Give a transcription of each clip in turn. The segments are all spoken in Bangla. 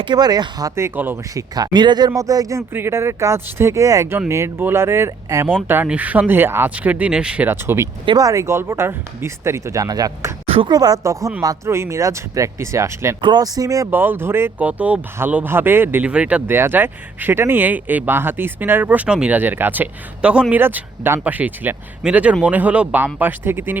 একেবারে হাতে কলম শিক্ষা। মিরাজের মতো একজন ক্রিকেটারের কাছ থেকে একজন নেট বোলারের এমনটা নিঃসন্দেহে আজকের দিনের সেরা ছবি। এবার এই গল্পটার বিস্তারিত জানা যাক। শুক্রবার তখন মাত্রই মিরাজ প্র্যাকটিসে আসলেন। ক্রসিমে বল ধরে কত ভালোভাবে ডেলিভারিটা দেয়া যায় সেটা নিয়েই এই বাঁহাতি স্পিনারের প্রশ্ন মিরাজের কাছে। তখন মিরাজ ডান পাশেই ছিলেন। মিরাজের মনে হলো বাম পাশ থেকে তিনি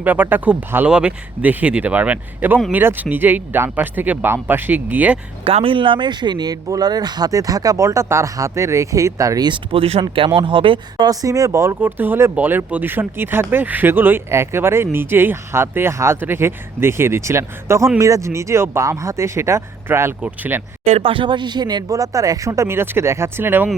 ব্যাপারটা খুব ভালোভাবে দেখিয়ে দিতে পারবেন এবং মিরাজ নিজেই ডান পাশ থেকে বাম পাশে গিয়ে কামিল নামে সেই নেট বোলারের হাতে থাকা বলটা তার হাতে রেখেই তার রিস্ট পজিশন কেমন হবে ক্রসিমে বল করতে হলে বলের পজিশন কি থাকবে সেগুলোই একেবারে নিজেই হাতে হাত রেখে দেখিয়ে দিচ্ছিলেন। তখন মিরাজ নিজেও বাম হাতে সেটা ট্রায়াল করছিলেন। এর পাশাপাশি সেই নেট বোলার তার অ্যাকশনটা মিরাজকে দেখাচ্ছিলেন এবং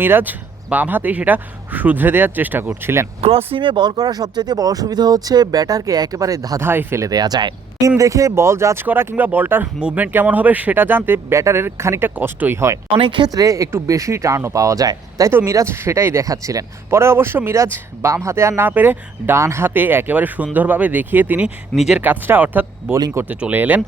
মিরাজ বাম হাতে সেটা শুধরে দেওয়ার চেষ্টা করছিলেন। ক্রসিমে বল করার সবচেয়ে বড় সুবিধা হচ্ছে ব্যাটারকে একেবারে ধাঁধায় ফেলে দেওয়া যায়। টিম দেখে বল জাজ করা কিংবা বলটার মুভমেন্ট কেমন হবে সেটা জানতে ব্যাটারের খানিকটা কষ্টই হয়। অনেক ক্ষেত্রে একটু বেশি টার্নও পাওয়া যায়। তাই তো মিরাজ সেটাই দেখাচ্ছিলেন। পরে অবশ্য মিরাজ বাম হাতে আর না পেরে ডান হাতে একেবারে সুন্দরভাবে দেখিয়ে তিনি নিজের কাজটা অর্থাৎ বোলিং করতে চলে এলেন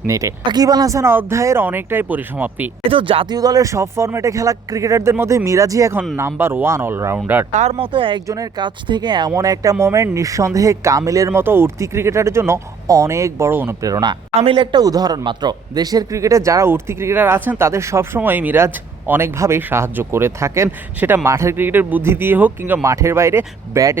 নেটে। আকিব আল হাসান অধ্যায়ের অনেকটাই পরিসমাপ্তি। এই তো জাতীয় দলের সব ফরম্যাটে খেলা ক্রিকেটারদের মধ্যে মিরাজই এখন নাম্বার ওয়ান অলরাউন্ডার তার মতো একজনের কাছ থেকে এমন একটা মোমেন্ট নিঃসন্দেহে কামিলের মতো উঠতি ক্রিকেটারের জন্য অনেক বড় অনুপ্রেরণা। কামিল একটা উদাহরণ মাত্র। দেশের ক্রিকেটে যারা উঠতি ক্রিকেটার আছেন, তাদের সবসময় মিরাজ অনেকভাবেই সাহায্য করে থাকেন। সেটা মাঠের ক্রিকেটের বুদ্ধি দিয়ে হোক কিংবা মাঠের বাইরে ব্যাট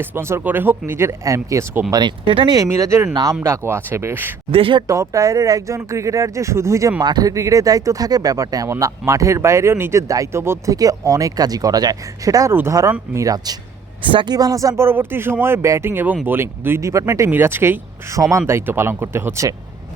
স্পন্সর করে হোক নিজের এমকেএস কোম্পানির সেটা নিয়ে মিরাজের নাম ডাকও আছে বেশ। দেশের টপ টায়ারের একজন ক্রিকেটার যে শুধুই যে মাঠের ক্রিকেটের দায়িত্ব থাকে, ব্যাপারটা এমন না। মাঠের বাইরেও নিজের দায়িত্ববোধ থেকে অনেক কাজই করা যায়। সেটার উদাহরণ মিরাজ। সাকিব আল হাসান পরবর্তী সময়ে ব্যাটিং এবং বোলিং দুই ডিপার্টমেন্টে মিরাজকেই সমান দায়িত্ব পালন করতে হচ্ছে।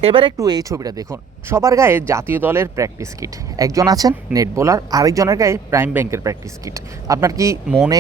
এবার একটু এই ছবিটা দেখুন। সবার গায়ে জাতীয় দলের প্র্যাকটিস কিট একজন আছেন নেট বোলার আরেকজনের গায়ে প্রাইম ব্যাংকের প্র্যাকটিস কিট আপনার কি মনে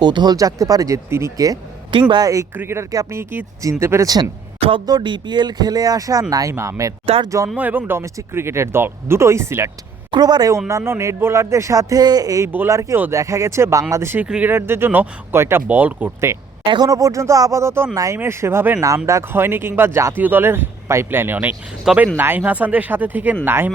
কৌতূহল জাগতে পারে যে তিনি কে? কিংবা এই ক্রিকেটারকে আপনি কি চিনতে পেরেছেন? সদ্য ডিপিএল খেলে আসা নাইম আহমেদ, তার জন্ম এবং ডোমেস্টিক ক্রিকেটের দল, দুটোই সিলেট শুক্রবারে অন্যান্য নেট বোলারদের সাথে এই বোলারকেও দেখা গেছে বাংলাদেশি ক্রিকেটারদের জন্য কয়েকটা বল করতে। এখনও পর্যন্ত আপাতত নাইমের সেভাবে নাম ডাক হয়নি কিংবা জাতীয় দলের পাইপলাইনেও নেই তবে নাইম হাসানদের সাথে থেকে নাইম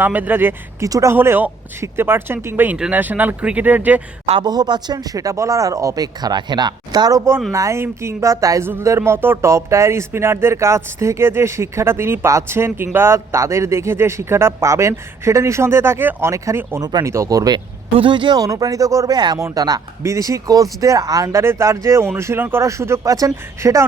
আহমেদরা যে কিছুটা হলেও শিখতে পারছেন কিংবা ইন্টারন্যাশনাল ক্রিকেটের যে আবহ পাচ্ছেন, সেটা বলার আর অপেক্ষা রাখে না। তার উপর নাইম কিংবা তাইজুলদের মতো টপ টায়ার স্পিনারদের কাছ থেকে যে শিক্ষাটা তিনি পাচ্ছেন কিংবা তাদের দেখে যে শিক্ষাটা পাবেন, সেটা নিঃসন্দেহে তাকে অনেকখানি অনুপ্রাণিত করবে। শুধুই যে অনুপ্রাণিত করবে এমনটা না। বিদেশি কোচদের আন্ডারে তার যে অনুশীলন করার সুযোগ পাচ্ছেন, সেটাও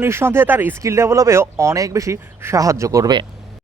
নিঃসন্দেহে তার স্কিল ডেভেলপেও অনেক বেশি সাহায্য করবে।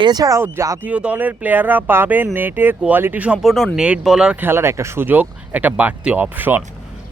এছাড়াও জাতীয় দলের প্লেয়াররা পাবে নেটে কোয়ালিটি সম্পন্ন নেট বলার খেলার একটা সুযোগ, একটা বাড়তি option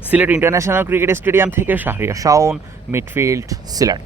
Sylhet international cricket stadium থেকে শাহরিয়া শাওন মিডফিল্ড সিলেট।